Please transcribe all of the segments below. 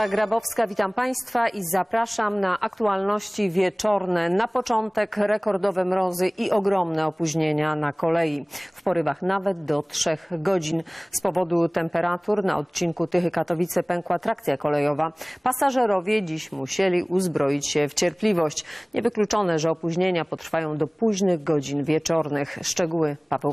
Wioletta Grabowska, witam Państwa i zapraszam na aktualności wieczorne. Na początek rekordowe mrozy i ogromne opóźnienia na kolei. W porywach nawet do 3 godzin. Z powodu temperatur na odcinku Tychy-Katowice pękła trakcja kolejowa. Pasażerowie dziś musieli uzbroić się w cierpliwość. Niewykluczone, że opóźnienia potrwają do późnych godzin wieczornych. Szczegóły Paweł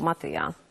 Matyja.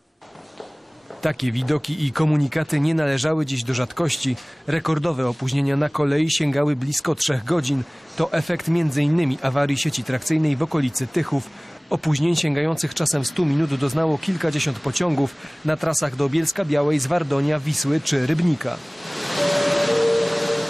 Takie widoki i komunikaty nie należały dziś do rzadkości. Rekordowe opóźnienia na kolei sięgały blisko trzech godzin. To efekt m.in. awarii sieci trakcyjnej w okolicy Tychów. Opóźnień sięgających czasem 100 minut doznało kilkadziesiąt pociągów na trasach do Bielska Białej, Zwardonia, Wisły czy Rybnika.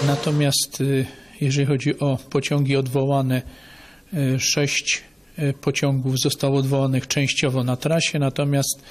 Natomiast y, jeżeli chodzi o pociągi odwołane, y, sześć y, pociągów zostało odwołanych częściowo na trasie, natomiast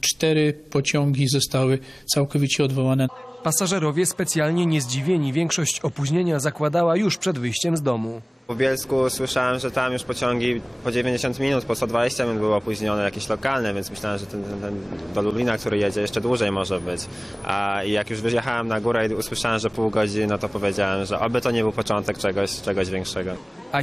cztery pociągi zostały całkowicie odwołane. Pasażerowie specjalnie nie zdziwieni większość opóźnienia zakładała już przed wyjściem z domu. W Bielsku słyszałem, że tam już pociągi po 90 minut, po 120 minut były opóźnione, jakieś lokalne, więc myślałem, że ten, ten, ten do Lublina, który jedzie, jeszcze dłużej może być. A jak już wyjechałem na górę i usłyszałem, że pół godziny, no to powiedziałem, że oby to nie był początek czegoś, czegoś większego. A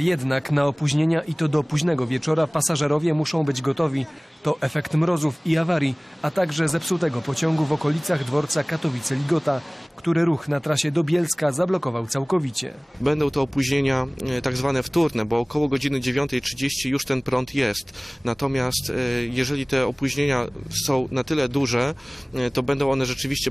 jednak na opóźnienia i to do późnego wieczora pasażerowie muszą być gotowi. To efekt mrozów i awarii, a także zepsutego pociągu w okolicach dworca Katowice-Ligota, który ruch na trasie do Bielska zablokował całkowicie. Będą to opóźnienia e, tak zwane wtórne, bo około godziny 9.30 już ten prąd jest. Natomiast e, jeżeli te opóźnienia są na tyle duże, e, to będą one rzeczywiście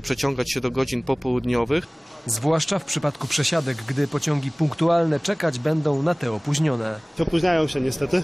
przeciągać się do godzin popołudniowych. Zwłaszcza w przypadku przesiadek, gdy pociągi punktualne czekać będą na te opóźnione. Opóźniają się niestety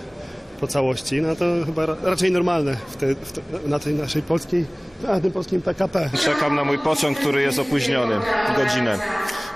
po całości, no to chyba ra- raczej normalne w te, w te, na tej naszej polskiej, na tym polskim PKP. Czekam na mój pociąg, który jest opóźniony godzinę,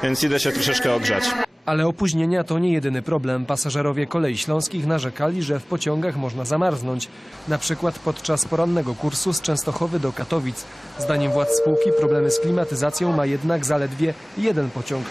więc idę się troszeczkę ogrzać. Ale opóźnienia to nie jedyny problem. Pasażerowie kolei śląskich narzekali, że w pociągach można zamarznąć. Na przykład podczas porannego kursu z Częstochowy do Katowic. Zdaniem władz spółki problemy z klimatyzacją ma jednak zaledwie jeden pociąg.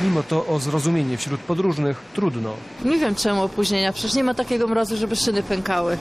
Mimo to o zrozumienie wśród podróżnych trudno. Nie wiem czemu opóźnienia, przecież nie ma takiego mrozu, żeby szyny pękały.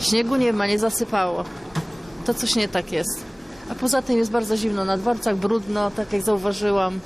Śniegu nie ma, nie zasypało. To coś nie tak jest. A poza tym jest bardzo zimno na dworcach, brudno, tak jak zauważyłam.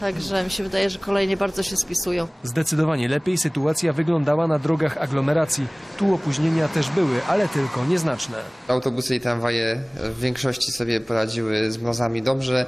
Także mi się wydaje, że kolejnie bardzo się spisują. Zdecydowanie lepiej sytuacja wyglądała na drogach aglomeracji. Tu opóźnienia też były, ale tylko nieznaczne. Autobusy i tramwaje w większości sobie poradziły z mrozami dobrze.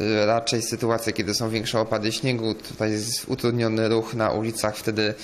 Y, Raczej sytuacje, kiedy są większe opady śniegu, tutaj jest utrudniony ruch na ulicach, wtedy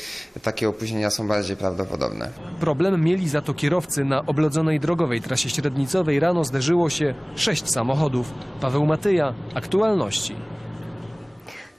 takie opóźnienia są bardziej prawdopodobne. Problem mieli za to kierowcy. Na oblodzonej drogowej trasie średnicowej rano zderzyło się sześć samochodów. Paweł Matyja, aktualności.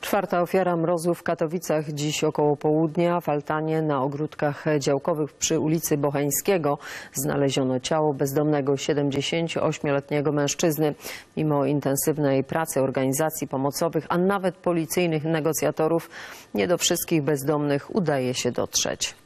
Czwarta ofiara mrozu w Katowicach dziś około południa w altanie na ogródkach działkowych przy ulicy Bocheńskiego znaleziono ciało bezdomnego 78-letniego mężczyzny. Mimo intensywnej pracy organizacji pomocowych, a nawet policyjnych negocjatorów, nie do wszystkich bezdomnych udaje się dotrzeć.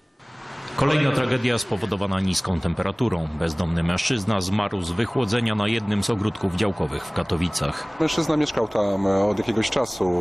Kolejna tragedia spowodowana niską temperaturą. Bezdomny mężczyzna zmarł z wychłodzenia na jednym z ogródków działkowych w Katowicach. Mężczyzna mieszkał tam e, od jakiegoś czasu.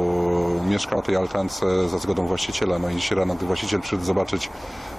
Mieszkał na tej altance za zgodą właściciela. No i dzisiaj rano, gdy właściciel przyszedł zobaczyć,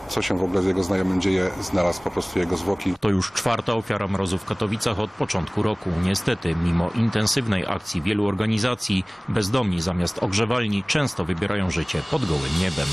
co się w ogóle z jego znajomym dzieje, znalazł po prostu jego zwłoki. To już czwarta ofiara mrozu w Katowicach od początku roku. Niestety, mimo intensywnej akcji wielu organizacji, bezdomni zamiast ogrzewalni często wybierają życie pod gołym niebem.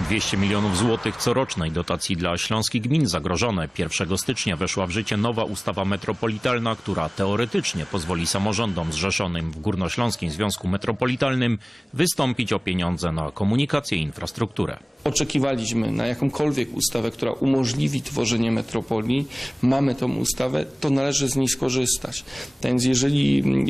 200 milionów złotych corocznej dotacji dla śląskich gmin zagrożone. 1 stycznia weszła w życie nowa ustawa metropolitalna, która teoretycznie pozwoli samorządom zrzeszonym w Górnośląskim Związku Metropolitalnym wystąpić o pieniądze na komunikację i infrastrukturę. Oczekiwaliśmy na jakąkolwiek ustawę, która umożliwi tworzenie metropolii. Mamy tą ustawę, to należy z niej skorzystać. Więc jeżeli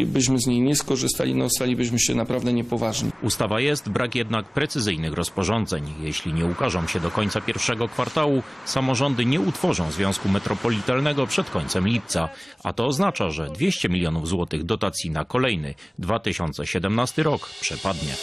byśmy z niej nie skorzystali, no stalibyśmy się naprawdę niepoważni. Ustawa jest, brak jednak precyzyjnych rozporządzeń. Jeśli nie ukażą się do końca pierwszego kwartału, samorządy nie utworzą Związku Metropolitalnego przed końcem lipca. A to oznacza, że 200 milionów złotych dotacji na kolejny 2017 rok przepadnie.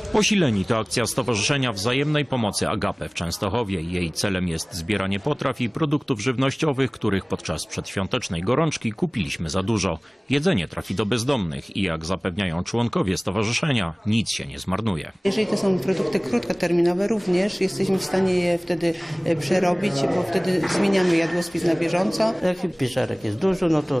Posileni to akcja Stowarzyszenia Wzajemnej Pomocy Agape w Częstochowie. Jej celem jest zbieranie potraw i produktów żywnościowych, których podczas przedświątecznej gorączki kupiliśmy za dużo. Jedzenie trafi do bezdomnych i jak zapewniają członkowie stowarzyszenia, nic się nie zmarnuje. Jeżeli to są produkty krótkoterminowe, również jesteśmy w stanie je wtedy e, przerobić, bo wtedy zmieniamy jadłospis na bieżąco. Jak pieczarek jest dużo, no to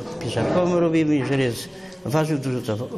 pieczarkową robimy. Jeżeli jest warzyw dużo,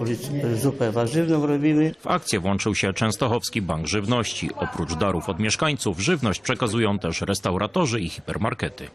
zupę warzywną robimy. W akcję włączył się Częstochowski Bank Żywności. Oprócz darów od mieszkańców, żywność przekazują też restauratorzy i hipermarkety.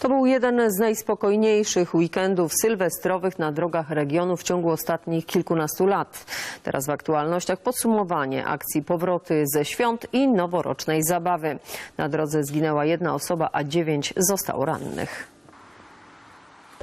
To był jeden z najspokojniejszych weekendów sylwestrowych na drogach regionu w ciągu ostatnich kilkunastu lat. Teraz w aktualnościach podsumowanie akcji powroty ze świąt i noworocznej zabawy. Na drodze zginęła jedna osoba, a dziewięć zostało rannych.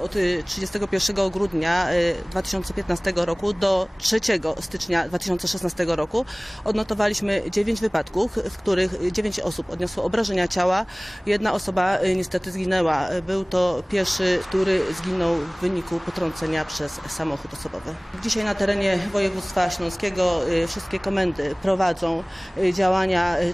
Od y, 31 grudnia y, 2015 roku do 3 stycznia 2016 roku odnotowaliśmy 9 wypadków, w których 9 osób odniosło obrażenia ciała. Jedna osoba y, niestety zginęła. Był to pieszy, który zginął w wyniku potrącenia przez samochód osobowy. Dzisiaj na terenie województwa śląskiego y, wszystkie komendy prowadzą y, działania y,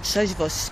trzeźwość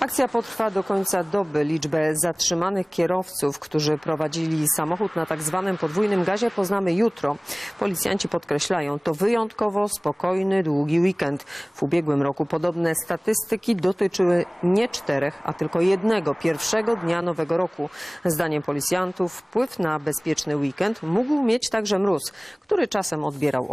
Akcja potrwa do końca doby. Liczbę zatrzymanych kierowców, którzy prowadzili samochód na tak zwanym podwójnym gazie poznamy jutro. Policjanci podkreślają, to wyjątkowo spokojny, długi weekend. W ubiegłym roku podobne statystyki dotyczyły nie czterech, a tylko jednego, pierwszego dnia nowego roku. Zdaniem policjantów wpływ na bezpieczny weekend mógł mieć także mróz, który czasem odbierał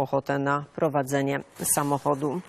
ochotę na prowadzenie samochodu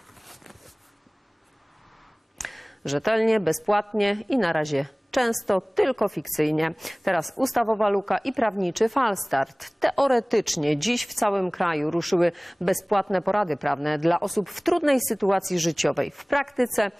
rzetelnie, bezpłatnie i na razie często tylko fikcyjnie. Teraz ustawowa luka i prawniczy falstart. Teoretycznie dziś w całym kraju ruszyły bezpłatne porady prawne dla osób w trudnej sytuacji życiowej. W praktyce,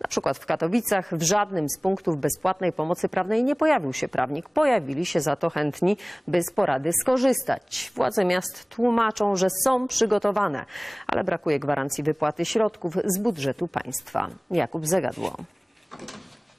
na przykład w Katowicach, w żadnym z punktów bezpłatnej pomocy prawnej nie pojawił się prawnik. Pojawili się za to chętni, by z porady skorzystać. Władze miast tłumaczą, że są przygotowane, ale brakuje gwarancji wypłaty środków z budżetu państwa. Jakub Zegadło.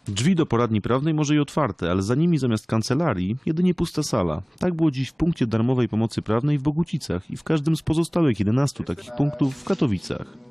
Drzwi do poradni prawnej może i otwarte, ale za nimi zamiast kancelarii jedynie pusta sala. Tak było dziś w punkcie darmowej pomocy prawnej w Bogucicach i w każdym z pozostałych 11 takich punktów w Katowicach.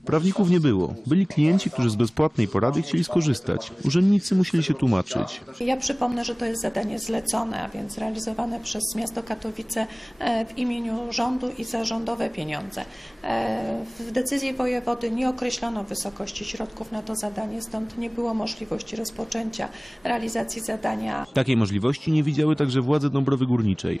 Prawników nie było. Byli klienci, którzy z bezpłatnej porady chcieli skorzystać. Urzędnicy musieli się tłumaczyć. Ja przypomnę, że to jest zadanie zlecone, a więc realizowane przez miasto Katowice e, w imieniu rządu i za rządowe pieniądze. E, W decyzji wojewody nie określono wysokości środków na to zadanie, stąd nie było możliwości rozpoczęcia realizacji zadania. Takiej możliwości nie widziały także władze Dąbrowy Górniczej.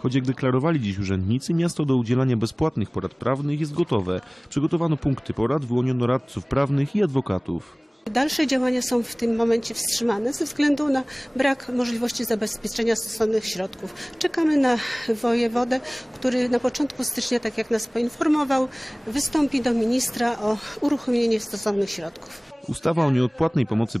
Choć jak deklarowali dziś urzędnicy, miasto do udzielania bezpłatnych porad prawnych jest gotowe. Przygotowano punkty porad, wyłoniono radców prawnych i adwokatów. Dalsze działania są w tym momencie wstrzymane ze względu na brak możliwości zabezpieczenia stosownych środków. Czekamy na wojewodę, który na początku stycznia, tak jak nas poinformował, wystąpi do ministra o uruchomienie stosownych środków. Ustawa o nieodpłatnej pomocy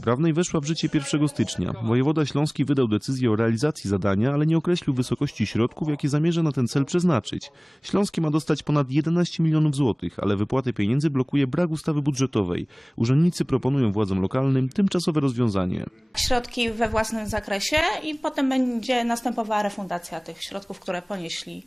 prawnej weszła w życie 1 stycznia. Wojewoda Śląski wydał decyzję o realizacji zadania, ale nie określił wysokości środków, jakie zamierza na ten cel przeznaczyć. Śląskie ma dostać ponad 11 milionów złotych, ale wypłatę pieniędzy blokuje brak ustawy budżetowej. Urzędnicy proponują władzom lokalnym tymczasowe rozwiązanie. środki we własnym zakresie i potem będzie następowała refundacja tych środków, które ponieśli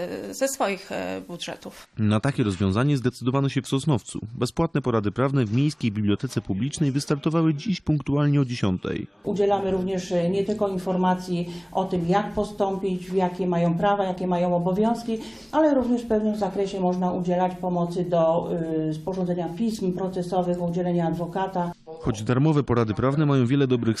ze swoich e, budżetów. Na takie rozwiązanie zdecydowano się w Sosnowcu. Bezpłatne porady prawne w Miejskiej Bibliotece Publicznej wystartowały dziś punktualnie o 10. Udzielamy również e, nie tylko informacji o tym, jak postąpić, jakie mają prawa, jakie mają obowiązki, ale również w pewnym zakresie można udzielać pomocy do sporządzenia pism procesowych, udzielenia adwokata. Choć darmowe porady prawne mają wiele dobrych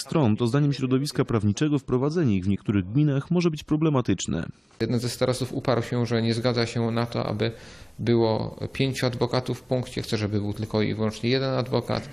stron, to zdaniem środowiska prawniczego wprowadzenie ich w niektórych gminach może być problematyczne. Jeden ze starostów uparł się, że nie zgadza się na to, aby było pięciu adwokatów w punkcie, chce, żeby był tylko i wyłącznie jeden adwokat.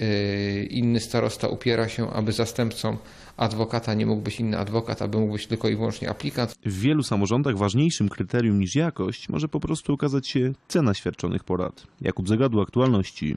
Yy, Inny starosta upiera się, aby zastępcą adwokata nie mógł być inny adwokat, aby mógł być tylko i wyłącznie aplikant. W wielu samorządach ważniejszym kryterium niż jakość może po prostu okazać się cena świadczonych porad. Jakub Zagadło, Aktualności.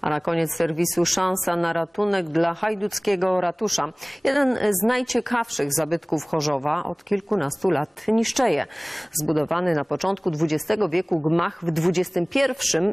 A na koniec serwisu szansa na ratunek dla hajduckiego ratusza. Jeden z najciekawszych zabytków Chorzowa od kilkunastu lat niszczeje. Zbudowany na początku XX wieku gmach w XXI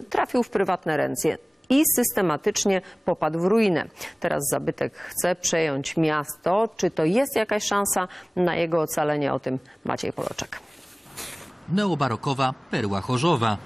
trafił w prywatne ręce i systematycznie popadł w ruinę. Teraz zabytek chce przejąć miasto. Czy to jest jakaś szansa na jego ocalenie? O tym Maciej Poloczek. Neobarokowa perła Chorzowa.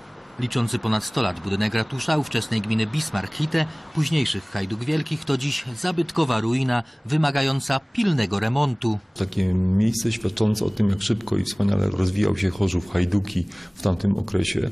Liczący ponad 100 lat budynek ratusza ówczesnej gminy Bismarck-Hite, późniejszych Hajduk Wielkich, to dziś zabytkowa ruina wymagająca pilnego remontu. Takie miejsce świadczące o tym, jak szybko i wspaniale rozwijał się Chorzów, Hajduki w tamtym okresie.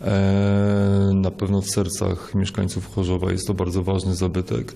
E, Na pewno w sercach mieszkańców Chorzowa jest to bardzo ważny zabytek.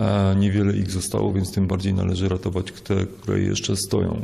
E, Niewiele ich zostało, więc tym bardziej należy ratować te, które jeszcze stoją.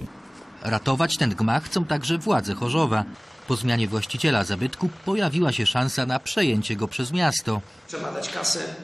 Ratować ten gmach chcą także władze Chorzowa. Po zmianie właściciela zabytku pojawiła się szansa na przejęcie go przez miasto. Trzeba dać kasę,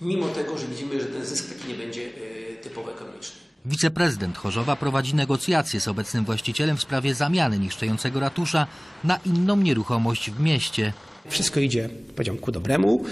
mimo tego, że widzimy, że ten zysk taki nie będzie y, typowo ekonomiczny. Wiceprezydent Chorzowa prowadzi negocjacje z obecnym właścicielem w sprawie zamiany niszczącego ratusza na inną nieruchomość w mieście. Wszystko idzie, powiedziałbym, ku dobremu.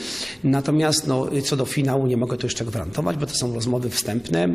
Natomiast no, co do finału nie mogę tu jeszcze gwarantować, bo to są rozmowy wstępne.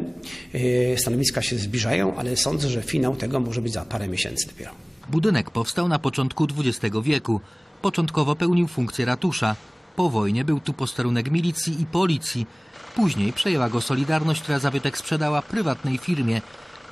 Yy, Stanowiska się zbliżają, ale sądzę, że finał tego może być za parę miesięcy dopiero. Budynek powstał na początku XX wieku. Początkowo pełnił funkcję ratusza. Po wojnie był tu posterunek milicji i policji. Później przejęła go Solidarność, która zabytek sprzedała prywatnej firmie.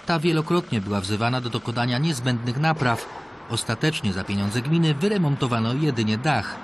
Ta wielokrotnie była wzywana do dokonania niezbędnych napraw. Ostatecznie za pieniądze gminy wyremontowano jedynie dach.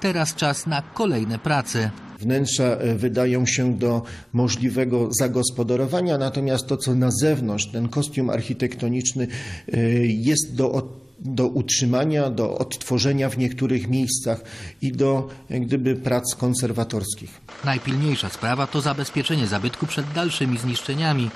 Teraz czas na kolejne prace. Wnętrza e, wydają się do możliwego zagospodarowania, natomiast to, co na zewnątrz, ten kostium architektoniczny e, jest do, do utrzymania, do odtworzenia w niektórych miejscach i do gdyby prac konserwatorskich. Najpilniejsza sprawa to zabezpieczenie zabytku przed dalszymi zniszczeniami.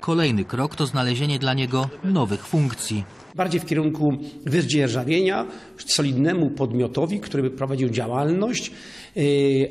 Kolejny krok to znalezienie dla niego nowych funkcji. Bardziej w kierunku wydzierżawienia solidnemu podmiotowi, który by prowadził działalność, yy,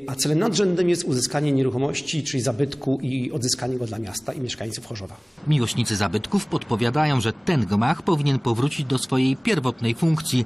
a celem nadrzędnym jest uzyskanie nieruchomości, czyli zabytku i odzyskanie go dla miasta i mieszkańców Chorzowa. Miłośnicy zabytków podpowiadają, że ten gmach powinien powrócić do swojej pierwotnej funkcji,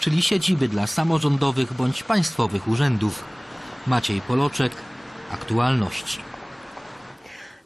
czyli siedziby dla samorządowych bądź państwowych urzędów. Maciej Poloczek, aktualności.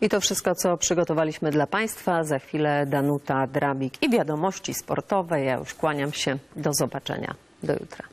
I to wszystko, co przygotowaliśmy dla Państwa. Za chwilę Danuta Drabik i wiadomości sportowe. Ja już kłaniam się. Do zobaczenia. Do jutra.